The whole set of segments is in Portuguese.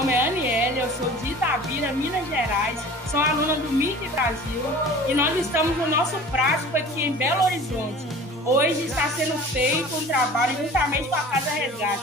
nome é Aniele, eu sou de Itabira, Minas Gerais, sou aluna do MIC Brasil e nós estamos no nosso prático aqui em Belo Horizonte. Hoje está sendo feito um trabalho juntamente com a Casa Resgate.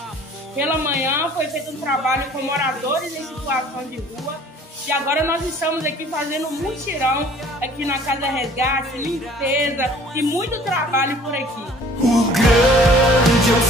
Pela manhã foi feito um trabalho com moradores em situação de rua e agora nós estamos aqui fazendo um mutirão aqui na Casa Resgate, limpeza e muito trabalho por aqui. O grande eu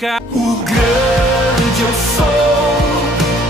O grande eu sou,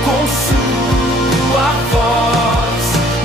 com sua voz,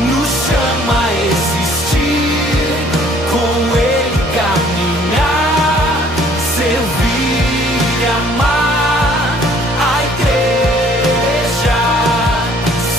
nos chama a existir, com ele caminhar, servir e amar a igreja,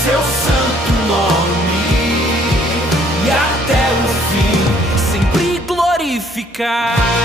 seu santo nome, e até o fim sempre glorificar.